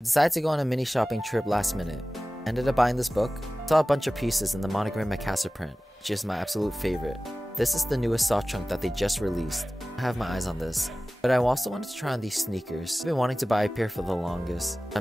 Decided to go on a mini shopping trip last minute. Ended up buying this book. Saw a bunch of pieces in the Monogram macassar print, which is my absolute favorite. This is the newest soft trunk that they just released. I have my eyes on this. But I also wanted to try on these sneakers. I've been wanting to buy a pair for the longest.